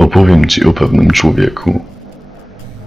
Opowiem ci o pewnym człowieku.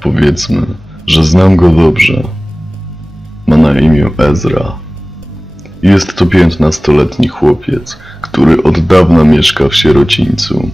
Powiedzmy, że znam go dobrze. Ma na imię Ezra. Jest to piętnastoletni chłopiec, który od dawna mieszka w sierocińcu.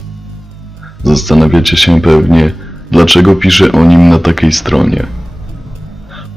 Zastanawiacie się pewnie, dlaczego piszę o nim na takiej stronie.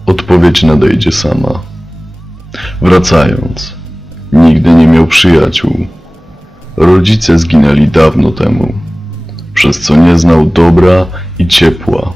Odpowiedź nadejdzie sama. Wracając, nigdy nie miał przyjaciół. Rodzice zginęli dawno temu, przez co nie znał dobra i ciepła.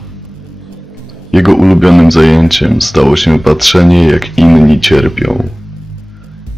Jego ulubionym zajęciem stało się patrzenie, jak inni cierpią.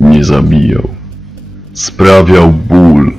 Nie zabijał. Sprawiał ból.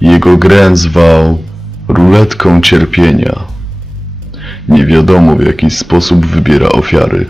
Jego grę zwał ruletką cierpienia. Nie wiadomo w jaki sposób wybiera ofiary,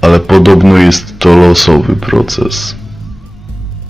ale podobno jest to losowy proces.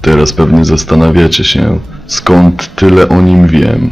Teraz pewnie zastanawiacie się, skąd tyle o nim wiem.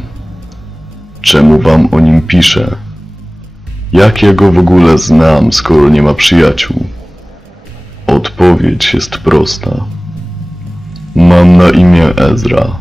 Czemu wam o nim piszę? Jak ja go w ogóle znam, skoro nie ma przyjaciół? Odpowiedź jest prosta. Mam na imię Ezra.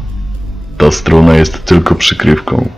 Ta strona jest tylko przykrywką.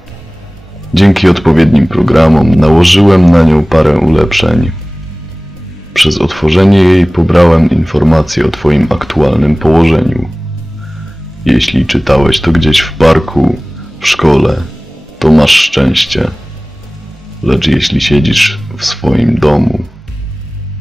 Dzięki odpowiednim programom nałożyłem na nią parę ulepszeń. Przez otworzenie jej pobrałem informacje o Twoim aktualnym położeniu. Jeśli czytałeś to gdzieś w parku, w szkole, to masz szczęście. Lecz jeśli siedzisz w swoim domu,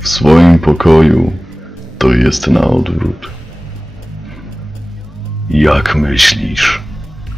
w swoim pokoju, to jest na odwrót. Jak myślisz,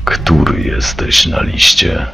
który jesteś na liście?